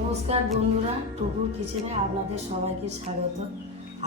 নমস্কার বন্ধুরা, টুকুর কিচেনে আপনাদের সবাইকে স্বাগত।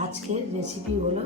আজকের রেসিপি হলো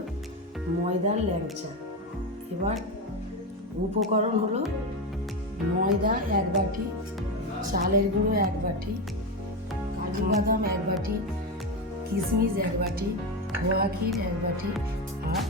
ময়দার ল্যাংচা। এবার উপকরণ হলো ময়দা এক বাটি, চালের গুঁড়ো এক বাটি, কাজু বাদাম এক বাটি কিশমিশ এক বাটি খোয়া ক্ষীর এক বাটি আর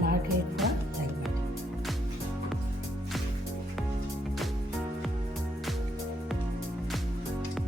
নারকেল কোয়া এক বাটি।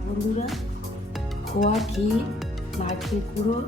বন্ধুরা খোয়া ক্ষীর নারকেল কুড়ো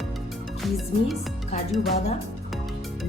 কিশমিশ, কাজু বাদাম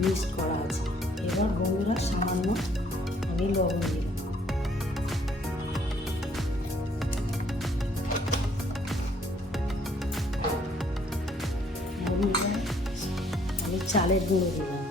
মিক্সড করা আছে। এবার বন্ধুরা সামান্য আমি লবণ দিলাম আমি চালের গুঁড়ো দিলাম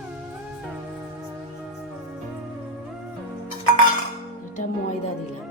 এটা ময়দা দিলাম।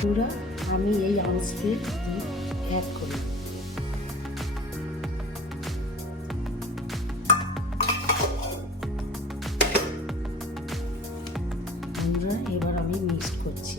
পুরা আমি এই আউন্সকে অ্যাড করি। বন্ধুরা এবার আমি মিক্সড করছি।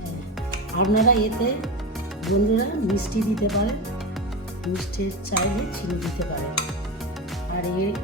হ্যাঁ, আপনারা এতে বন্ধুরা মিষ্টি দিতে পারেন মিষ্টি চাইলে চিনি দিতে পারেন। আর এর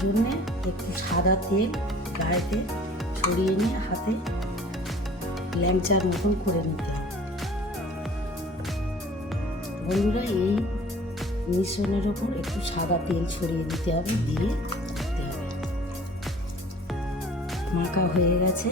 জন্যে একটু সাদা তেল গায়েতে ছড়িয়ে নিয়ে হাতে ল্যাংচার মতন করে নিতে হবে। বন্ধুরা, এই মিশ্রণের ওপর একটু সাদা তেল ছড়িয়ে দিতে হবে, দিয়ে করতে হবে। মাখা হয়ে গেছে।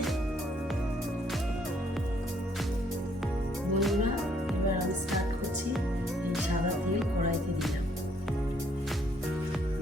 বন্ধুরা, এবার আমি স্টার্ট করছি এই সাদা তেল কড়াইতে দিলাম।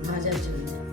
ভাজার জন্য।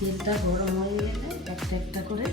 তেলটা গরম হয়ে গেলে একটা একটা করে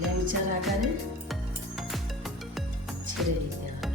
ল্যাংচার আকারে ছেড়ে দিতে হবে।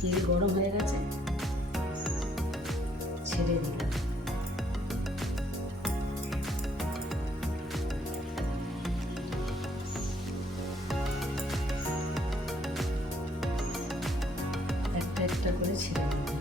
তেল গরম হয়ে গেছে, ছেড়ে দিলাম। একটা করে ছেড়ে দিলাম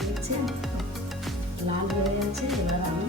দেখছেন? লাল হয়ে আছে এবার আমি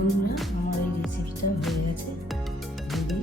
বন্ধুরা আমার এই রেসিপিটা হয়ে গেছে। যদি